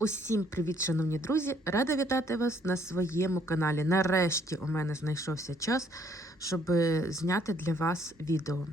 Усім привіт, шановні друзі! Рада вітати вас на своєму каналі. Нарешті у мене знайшовся час, щоб зняти для вас відео.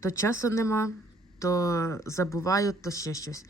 То часу нема, то забуваю, то ще щось.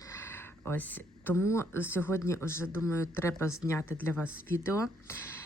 Ось тому сьогодні вже думаю, треба зняти для вас відео.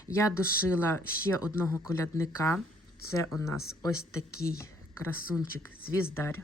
Я дошила ще одного колядника. Це у нас ось такий красунчик звіздар.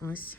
Ось.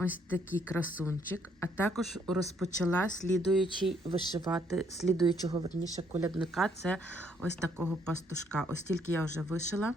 Ось такий красунчик, а також розпочала слідуючий вишивати, слідуючого верніше колядника. Це ось такого пастушка. Ось тільки я вже вишила.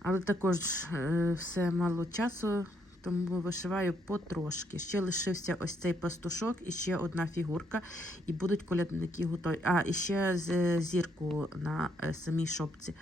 Але також е, все мало часу, тому вишиваю потрошки. Ще лишився ось цей пастушок і ще одна фігурка, і будуть колядники готові. А, і ще зірку на е, самій шопці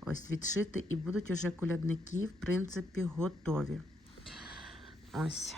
ось відшити, і будуть уже колядники, в принципі, готові. Ось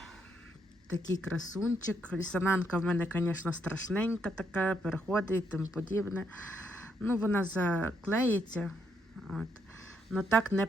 такий красунчик. Лісананка в мене, звісно, страшненька така, переходить і тому подібне. Ну, вона заклеїться. От. Ну так не,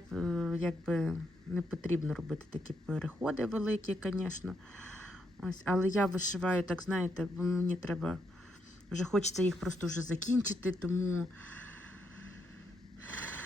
якби, не потрібно робити такі переходи великі, звісно. Ось, але я вишиваю, так знаєте, бо мені треба. Вже хочеться їх просто вже закінчити, тому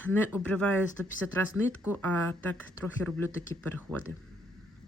не обриваю 150 раз нитку, а так трохи роблю такі переходи.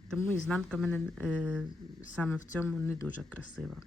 Тому ізнанка мене е, саме в цьому не дуже красива.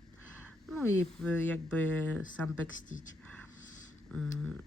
Ну і е, якби сам бекстіч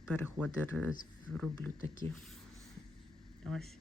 переходи роблю такі. Ось.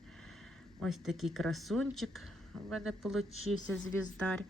Ось такий красунчик у мене получився звіздар.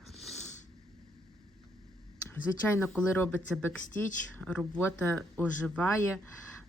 Звичайно, коли робиться бекстіч, робота оживає,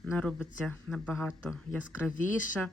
вона робиться набагато яскравіша,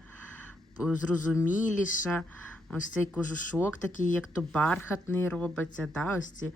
зрозуміліша. Ось цей кожушок такий, як то бархатний робиться. Да? Ось ці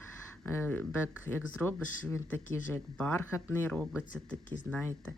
е, бек, як зробиш, він такий же, як бархатний робиться, такий, знаєте,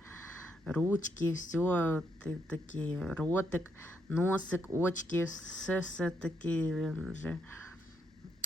ручки, все, такий ротик, носик, очки, все все таки вже,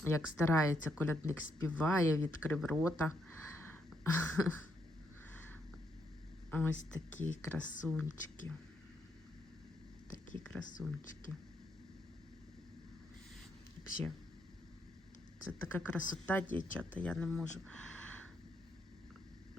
як старається, колядник співає, відкрив рота. Ось такі красунчики. Такі красунчики. Взагалі. Це така красота, дівчата, я не можу.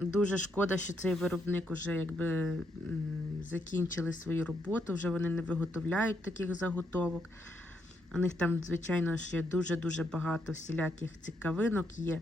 Дуже шкода, що цей виробник вже якби закінчили свою роботу, вже вони не виготовляють таких заготовок. У них там, звичайно, ще дуже-дуже багато всіляких цікавинок є.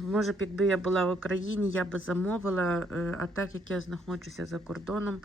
Може б, якби я була в Україні, я би замовила, е, а так як я знаходжуся за кордоном,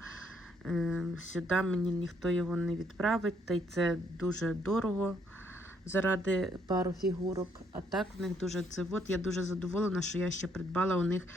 сюди мені ніхто його не відправить, та й це дуже дорого заради пару фігурок. А так в них дуже це. От я дуже задоволена, що я ще придбала у них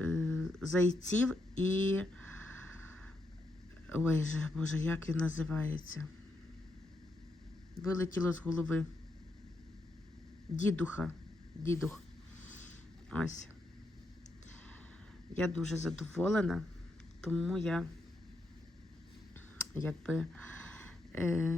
е, зайців і. Ой, же, Боже, як він називається? Вилетіло з голови. Дідуха. Дідух. Ось. Я дуже задоволена, тому я якби е,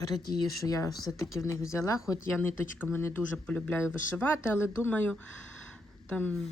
радію, що я все-таки в них взяла, хоч я ниточками не дуже полюбляю вишивати, але думаю, там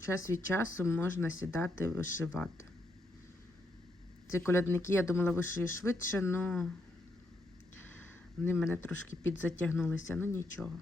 час від часу можна сідати вишивати. Ці колядники, я думала, вишию швидше, але вони мене трошки підзатягнулися. Ну нічого.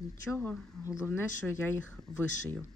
Нічого, головне, що я їх вишию.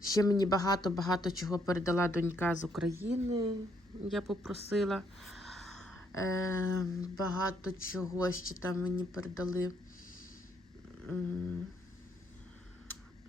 Ще мені багато-багато чого передала донька з України. Я попросила. Е, багато чого ще там мені передали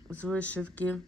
з вишивки.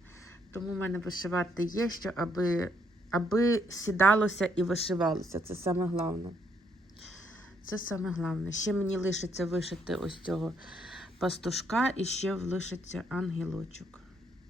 Тому в мене вишивати є що, аби, аби сідалося і вишивалося. Це саме головне. Це саме головне. Ще мені лишиться вишити ось цього пастушка і ще лишиться ангелочок.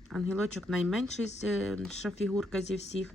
Ангелочок найменший е, фігурка зі всіх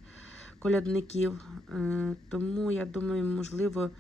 колядників. Е, Тому я думаю, можливо,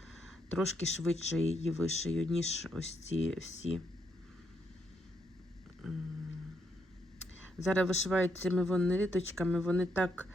трошки швидше її вишию, ніж ось ці всі. Зараз вишивають цими вони ниточками, вони так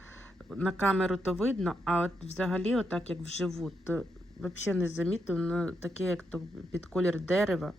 на камеру то видно, а от взагалі, отак як вживу, то взагалі не замітно, воно таке, як то під колір дерева.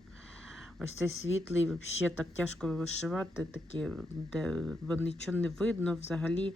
Ось цей світлий, взагалі так тяжко вишивати, такі, де бо нічого не видно взагалі.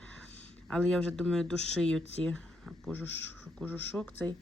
Але я вже думаю, дошию ці кожуш, кожушок цей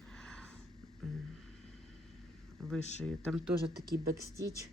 вишию. Там теж такий бекстіч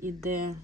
іде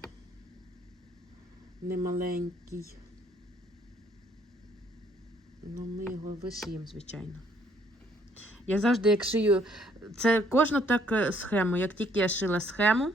немаленький. Ну, ми його вишиємо, звичайно. Я завжди, як шию, це кожну так е, схему. Як тільки я шила схему,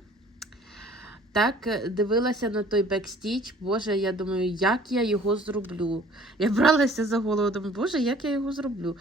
так е, дивилася на той бекстіч. Боже, я думаю, як я його зроблю. Я бралася за голову, думаю, боже, як я його зроблю.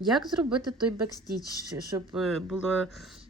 Як зробити той бекстіч, щоб е, було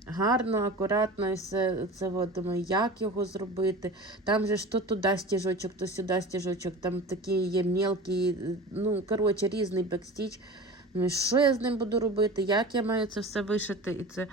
гарно, акуратно і все це. От, думаю, як його зробити. Там же ж то туди стіжочок, то сюди стіжочок, там такі є мелкі, ну, коротше, різний бекстіч. Ну, що я з ним буду робити, як я маю це все вишити і це.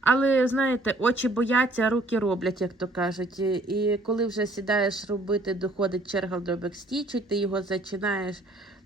Але знаєте, очі бояться, а руки роблять, як то кажуть. І, і коли вже сідаєш робити, доходить черга до бекстічу, ти його починаєш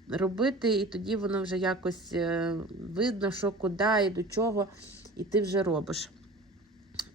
робити, і тоді воно вже якось е, видно, що куди і до чого, і ти вже робиш.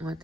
От.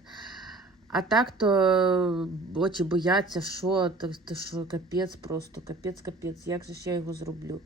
А так то очі бояться, що, то, то що капець просто, капець, капець, як же ж я його зроблю?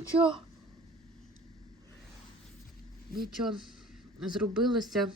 Нічого. Нічого. Зробилося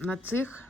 на цих,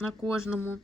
на кожному.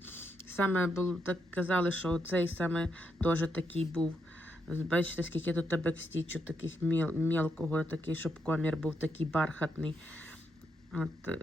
Саме було так казали, що цей саме теж такий був. Бачите, скільки тут бекстічу, таких міл, мілкого, такий, щоб комір був такий бархатний. От, е,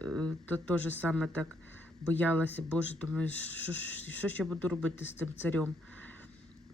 то теж саме так боялася, боже, думаю, що, що я буду робити з цим царем.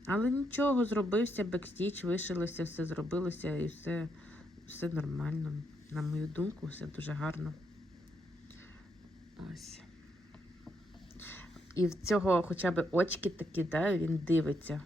Але нічого, зробився бекстіч, вишилося, все зробилося і все, все нормально. На мою думку, все дуже гарно. Ось. І в цього хоча б очки такі, да, він дивиться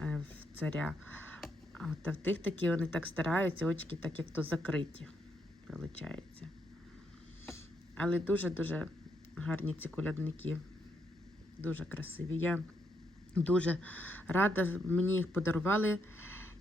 е, в царя. А от, а в тих такі вони так стараються, очки так як то закриті, виходить. Але дуже-дуже гарні ці колядники. Дуже красиві. Я дуже рада, мені їх подарували.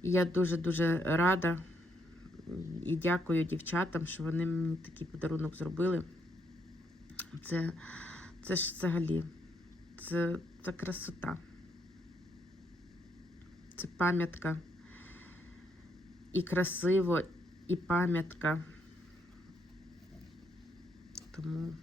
Я дуже-дуже рада і дякую дівчатам, що вони мені такий подарунок зробили. Це, це ж взагалі, це, це красота. Це пам'ятка. І красиво, і пам'ятка. Тому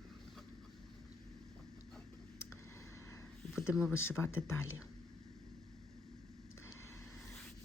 будемо вишивати далі.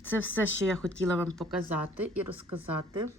Це все, що я хотіла вам показати і розказати.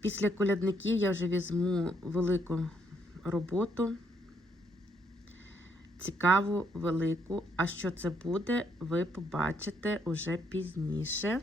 Після колядників я вже візьму велику роботу, цікаву, велику. А що це буде, ви побачите уже пізніше,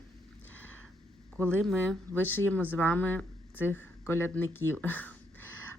коли ми вишиємо з вами цих колядників.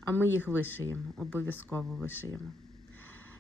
А ми їх вишиємо, обов'язково вишиємо.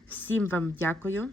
Всім вам дякую,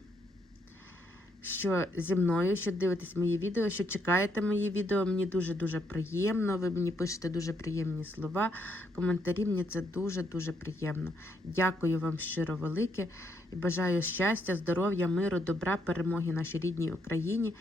що зі мною, що дивитесь мої відео, що чекаєте мої відео. Мені дуже-дуже приємно. Ви мені пишете дуже приємні слова, коментарі. Мені це дуже-дуже приємно. Дякую вам щиро велике і бажаю щастя, здоров'я, миру, добра, перемоги нашій рідній Україні,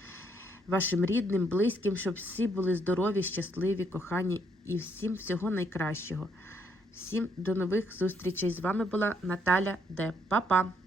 вашим рідним, близьким, щоб всі були здорові, щасливі, кохані і всім всього найкращого. Всім до нових зустрічей. З вами була Наталя Де. Па-па!